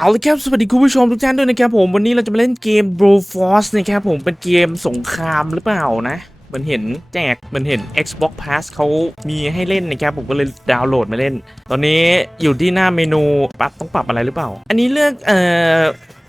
เอาละครับสวัสดีคุณผู้ชมทุกท่านด้วยนะครับผมวันนี้เราจะมาเล่นเกม Bro Force นะครับผมเป็นเกมสงครามหรือเปล่านะเหมือนเห็นแจกเหมือนเห็น Xbox Pass เขามีให้เล่นนะครับผมก็เลยดาวน์โหลดมาเล่น ตอนนี้อยู่ที่หน้าเมนูปรับต้องปรับอะไรหรือเปล่า อันนี้เลือกเอ่อ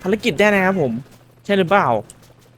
ภารกิจได้นะครับผม ใช่หรือเปล่า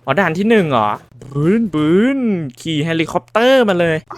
อ๋อด่านที่หนึ่งเหรอบืนบืนขี่เฮลิคอปเตอร์มาเลยไป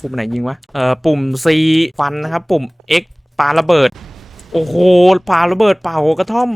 ปุ่มไหนยิงวะเอ่อปุ่ม C ฟันนะครับปุ่ม X ปาระเบิด โอ้โหปาระเบิดเป่ากระท่อม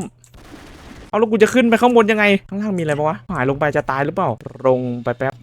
เอาแล้วกูจะขึ้นไปข้างบนยังไง ข้างล่างมีอะไรปะวะหายลงไปจะตายหรือเปล่า ลงไปแป๊บ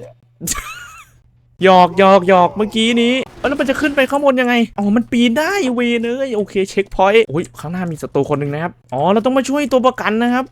หยอกหยอกหยอกเมื่อกี้นี้เอ้าแล้วมันจะขึ้นไปข้างบนยังไง อ๋อ มันปีนได้เวยเนยโอเคเช็คพอยต์โอ้ยข้างหน้ามีศัตรูคนหนึ่งนะครับ อ๋อ เราต้องมาช่วยตัวประกันนะครับ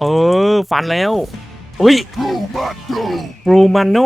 เออ ฟันแล้วอุ้ยบรูมาโน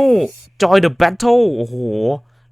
จอยเดอะแบทเทิลโอ้โห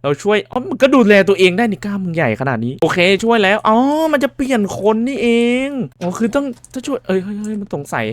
เราช่วยอ๋อมันก็ดูแลตัวเองได้นี่กล้ามมึงใหญ่ขนาดนี้ โอเค ช่วยแล้วอ๋อมันจะเปลี่ยนคนนี่เองอ๋อคือต้องถ้าช่วยเอ้ยเฮ้ยเฮ้ยมันสงสัย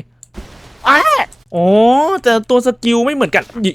อ้าอ๋อแต่ตัวสกิลไม่เหมือนกันยิ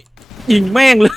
ยิงแม่งเลย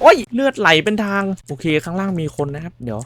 โอ้ยเลือดไหลเป็นทางโอเคข้างล่างมีคนนะครับเดี๋ยว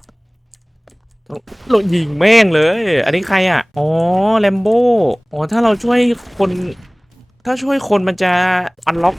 เรายิงแม่งเลย อันนี้ใครอะ อ๋อแลมโบอ๋อ ถ้าเราช่วยคน ถ้าช่วยคนมันจะอันล็อก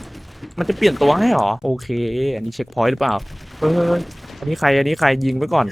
มันจะเปลี่ยนตัวให้เหรอ โอเค อันนี้เช็คพอยต์หรือเปล่า เอออันนี้ใคร อันนี้ใครยิงไว้ก่อน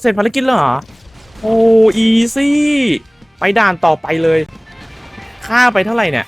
เสร็จภารกิจแล้วเหรอ โอ้อีซี่ ไปด่านต่อไปเลย ค่าไปเท่าไหร่เนี่ย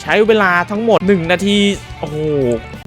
ใช้เวลาทั้งหมด 1 นาที โอ้โห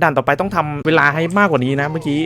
ด่านต่อไปต้องทำเวลาให้มากกว่านี้นะเมื่อกี้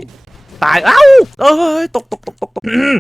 ตาย เอ้า เอ้ย ตกตกตกตกตกอืม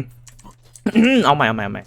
อืมเอาใหม่เอาใหม่เอาใหม่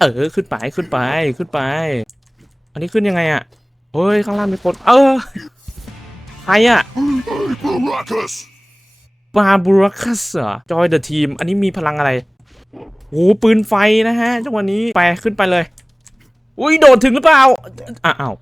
เออ ขึ้นไป ขึ้นไป ขึ้นไป อันนี้ขึ้นยังไงอะเฮ้ย ข้างล่างมีคน เออ รอะ Baracus! บาบูรัคัสเหรอจอยเดอะทีม อันนี้มีพลังอะไรโอ้ปืนไฟนะฮะจังหวะนี้ไปขึ้นไปเลย อุ้ยโดดถึงหรือเปล่าอะอ้าว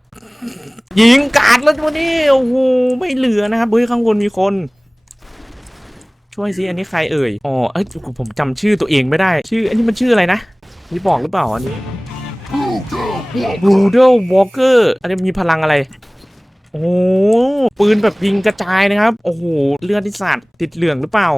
ยิงกาดแล้วจังหวะนี้ โอ้โห ไม่เหลือนะครับเฮ้ยข้างบนมีคน ช่วยสิ อันนี้ใครเอ่ย อ๋อ เอ้ยผมจำชื่อตัวเองไม่ได้ ชื่อ อันนี้มันชื่ออะไรนะ นี่บอกหรือเปล่าอันนี้ Brutal บรูเดลวอลเกอร์ อันนี้มีพลังอะไร โอ้โหปืนแบบยิงกระจายนะครับ โอ้โหเลือดที่สาดติดเหลืองหรือเปล่า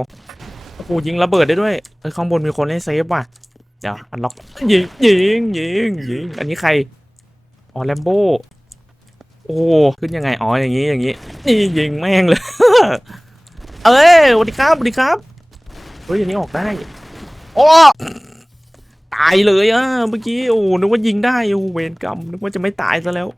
โอ้โหยิงระเบิดได้ด้วยเอ้ยข้างบนมีคนให้เซฟว่ะเดี๋ยวอันล็อกยิงยิงยิงยิงอันนี้ใครอ๋อแลมโบโอ้โหขึ้นยังไงอ๋ออย่างนี้อย่างนี้นี่ยิงแม่งเลย เอ้ยสวัสดีครับสวัสดีครับเฮ้ยอันนี้ออกได้โอ้ตายเลยอะเมื่อกี้โอ้นึกว่ายิงได้โอ้เวรกรรมนึกว่าจะไม่ตายซะแล้ว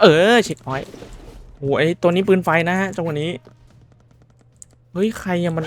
เออเช็คพอยต์โอ้ไอตัวนี้ปืนไฟนะฮะจังหวะนี้ เฮ้ยใครอะมัน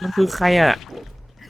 มันคือใครอะ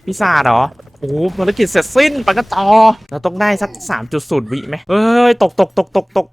พิศาเหรอ โอ้ภารกิจเสร็จสิ้นไปกันต่อเราต้องได้สักสามจุดศูนย์วิไหมเอ้ย ตกตกตกตกตก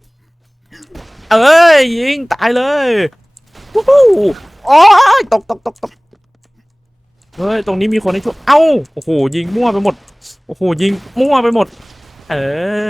เอ้ย ยิง ตายเลยวู้ฮู้โอ้ยตกตกตกตกเฮ้ย ตรงนี้มีคนให้ช่วย เอ้า โอ้โห ยิงมั่วไปหมด โอ้โห ยิงมั่วไปหมด เอ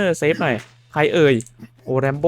อ เซฟหน่อย ใครเอ่ย โอแรมโบ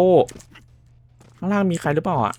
ข้างล่างมีใครหรือเปล่าอะ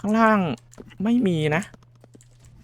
ข้างล่างไม่มีนะ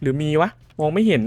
หรือมีวะ มองไม่เห็น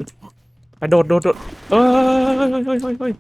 ไปโดดโดดโดดเอ้ยเฮ้ยเฮ้ยเฮ้ยเฮ้ย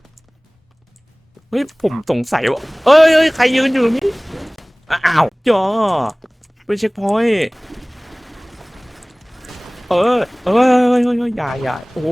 เฮ้ยผมสงสัยว่าเอ้ยเฮ้ยใครยืนอยู่ตรงนี้ อ้าวจ้อไปเช็คพอยต์เออเออเฮ้ยเฮ้ยเฮ้ยอย่าอย่าโอ้โห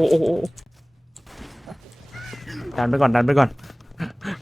ดันไปก่อนดันไปก่อน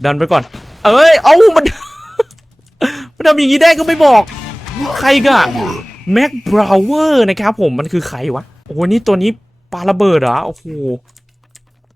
ดันไปก่อน เอ้ย เอ้ามัน ทำอย่างนี้ได้ก็ไม่บอก ใครกะแม็กบราวเวอร์นะครับผมมันคือใครวะ โอ้โหนี่ตัวนี้ปาระเบิดเหรอโอ้โห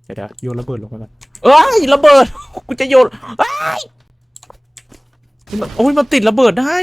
เดี๋ยวเดี๋ยวโยนระเบิดลงไปก่อนเอ้ยระเบิดกูจะโยนเอ้ยโอ้ยมันติดระเบิดได้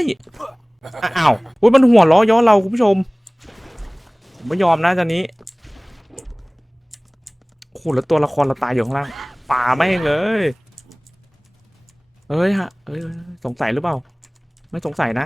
อ้าวโอ้ยมันหัวล้อย้อนเราคุณผู้ชมผมไม่ยอมนะตอนนี้โอ้โหแล้วตัวละครเราตายอยู่ข้างล่างป่าแม่งเลยเอ้ยฮะเอ้ยเอ้ยสงสัยหรือเปล่า ไม่สงสัยนะ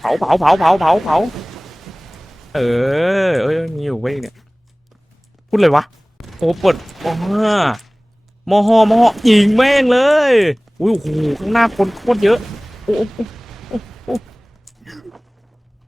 เผาเผาเผาเผาเผาเผาเออเอ้ยมีอยู่เว้ยเนี่ยพูดเลยวะโอ้เปิดโอ้ฮะมอฮอมอฮอยิงแม่งเลยอุ้ยโอ้โหข้างหน้าคนโคตรเยอะโอ้โอ้โอ้โอ้โอ้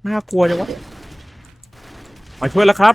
น่ากลัวจังวะมาช่วยแล้วครับ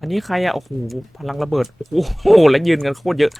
อันนี้ใครอะโอ้โหพลังระเบิดโอ้โหแล้วยืนกันโคตรเยอะ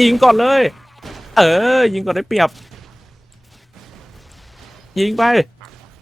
ยิงก่อนเลย เออ ยิงก่อนได้เปรียบ ยิงไป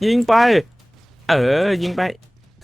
ยิงไป เออ ยิงไป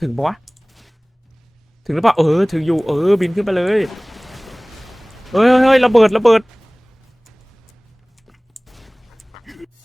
ถึงปะวะ ถึงหรือเปล่า เออ ถึงอยู่ เออ บินขึ้นไปเลยเฮ้ยเฮ้ยระเบิด ระเบิด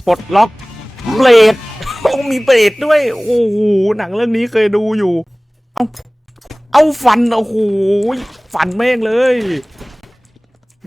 ปลดล็อก เบลดโอ้มีเบลดด้วย โอ้โห หนังเรื่องนี้เคยดูอยู่ เอาเอาฟัน โอ้โห ฟันแม่งเลย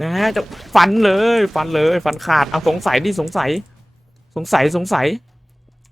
นะฮะ จะฟันเลย ฟันเลย ฟันขาด เอาสงสัยดิสงสัย สงสัย สงสัย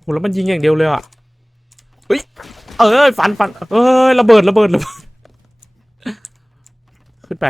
หแล้วมันยิงอย่างเดียวเลยอะเฮ้ย เออฟันฟันเออระเบิดระเบิดระเบิด ขึ้นไป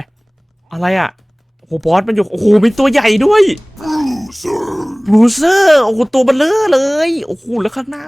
อะไรอะโอ้โหบอสมันอยู่ โอ้โหมีตัวใหญ่ด้วย Bruiser. บรูเซอร์โอ้โหตัวเบลเลอร์เลย โอ้โหแล้วข้างหน้า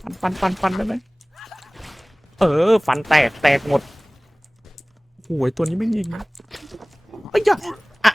ฟันฟันฟันฟันได้ไหมเออ ฟันแตกแตกหมดโอ้โหไอ้ตัวนี้ไม่ยิงนะเอ้ยอย่า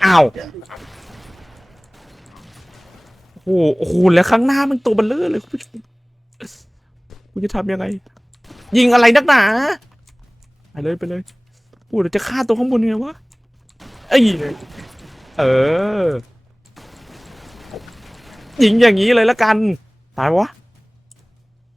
อ้าว โอ้โหแล้วข้างหน้ามันตัวเบลเลอร์เลยคุณผู้ชมกูจะทำยังไง ยิงอะไรนักหนาไปเลยไปเลยโอ้โหเราจะฆ่าตัวข้างบนยังไงวะเอ้ยเออยิงอย่างนี้เลยละกัน ตายวะ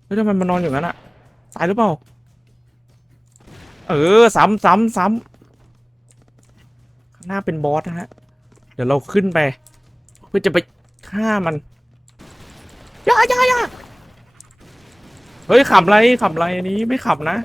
เฮ้ยทำไมมันนอนอย่างนั้นอะตายหรือเปล่า เออซ้ำซ้ำซ้ำข้างหน้าเป็นบอสนะฮะ เดี๋ยวเราขึ้นไป เพื่อจะไป ฆ่ามันอย่าอย่าอย่าเฮ้ยขับไรขับไรอันนี้ไม่ขับนะ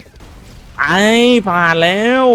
ไอ้ผ่านแล้ว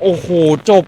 โอ้โหจบ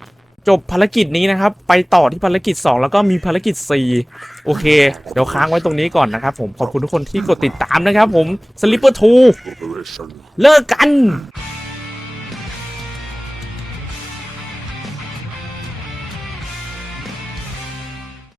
จบภารกิจนี้นะครับ ไปต่อที่ภารกิจ 2 แล้วก็มีภารกิจ 4 โอเค เดี๋ยวค้างไว้ตรงนี้ก่อนนะครับผมขอบคุณทุกคนที่กดติดตามนะครับผม Slipper 2 Operation. เลิกกัน Ugh.